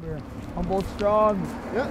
Remember, Humboldt strong. Yep.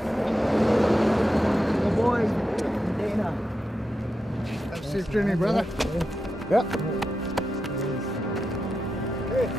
The boys, Dana. Have a safe journey, brother. Yep. Hey.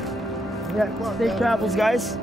Yeah, safe travels, guys.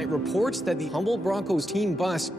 Tonight reports that the Humboldt Broncos team bus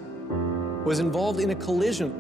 was involved in a collision.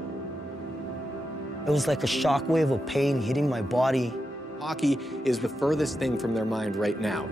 It was like a shockwave of pain hitting my body. Hockey is the furthest thing from their mind right now.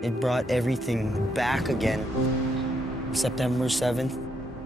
It brought everything back again. September 7th,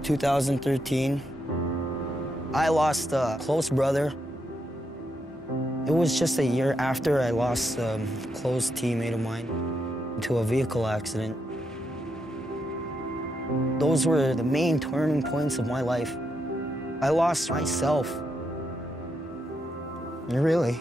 2013. I lost a close brother. It was just a year after I lost a close teammate of mine to a vehicle accident. Those were the main turning points of my life. I lost myself. Really.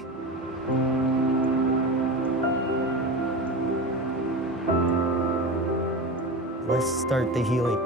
Let's start the healing.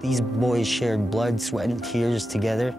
These boys shared blood, sweat, and tears together.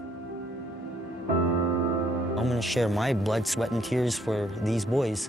I'm gonna share my blood, sweat, and tears for these boys.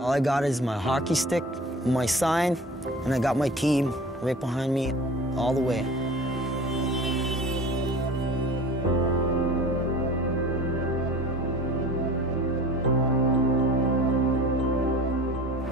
All I got is my hockey stick, my sign, and I got my team right behind me all the way.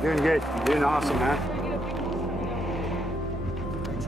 Doing good. You're doing awesome, man. It's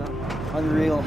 unreal.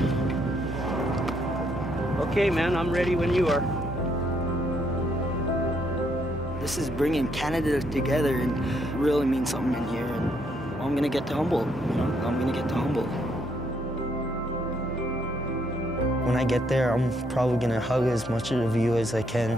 Okay, man, I'm ready when you are. This is bringing Canada together and really means something in here. I'm gonna get to Humboldt. You know, I'm gonna get to Humboldt. When I get there, I'm probably gonna hug as much of you as I can.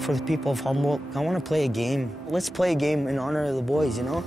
For the people of Humboldt, I want to play a game. Let's play a game in honor of the boys, you know?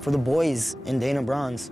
For the boys in Dana Bronze.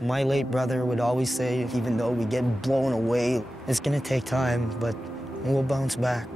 My late brother would always say, even though we get blown away, it's gonna take time, but we'll bounce back.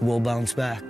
We'll bounce back.